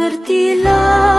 Mengertilah